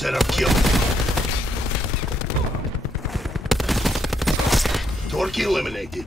Setup kill. Torque eliminated.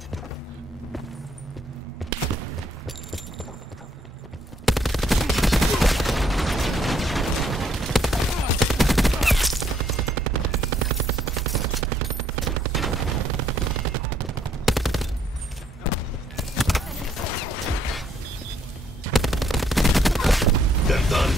They're done.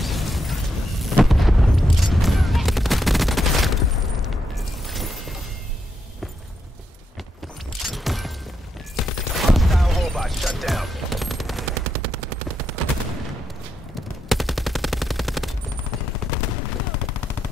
Hostile robot shut down.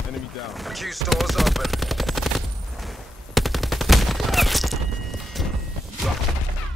Enemy down. Q stores open.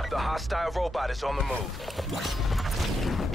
The hostile robot is on the move.